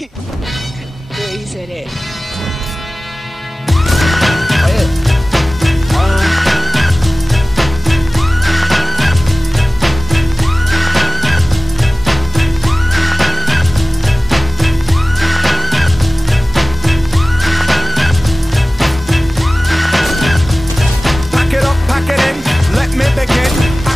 the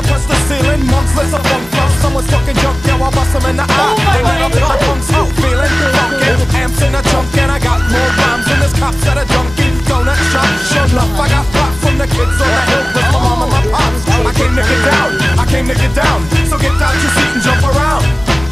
I touch the ceiling, monks, let's a bump. Someone's talking junk, now I bust them in the eye. Oh they let up till the pumps out, feeling funky. Oh. Amps in a trunk, and I got more rhymes than this cops at a Dunkin' Donut shop. Shut up, I got pop from the kids on the hill with my mom and my pops. I came to get down, I came to get down. So get down to your seat and jump around,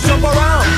jump around,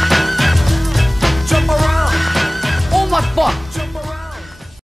jump around. Oh my fuck!